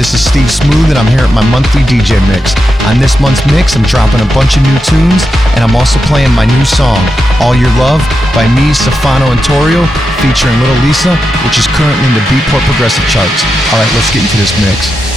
this is Steve Smooth, and I'm here at my monthly DJ mix. On this month's mix, I'm dropping a bunch of new tunes, and I'm also playing my new song, All Your Love, by me, Stefano and Torio, featuring Little Lisa, which is currently in the Beatport Progressive charts. All right, let's get into this mix.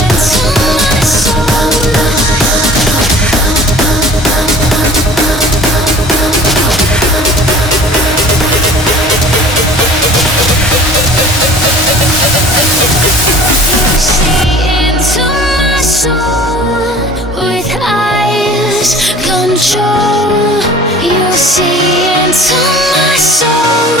To my soul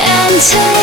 and take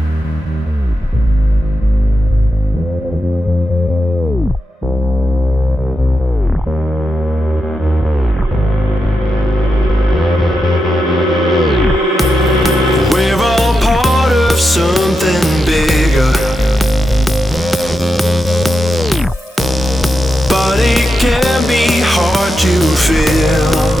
you feel.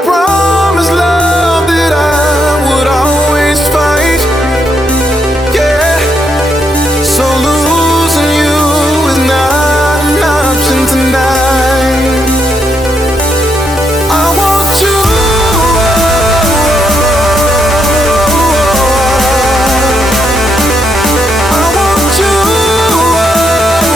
Promise.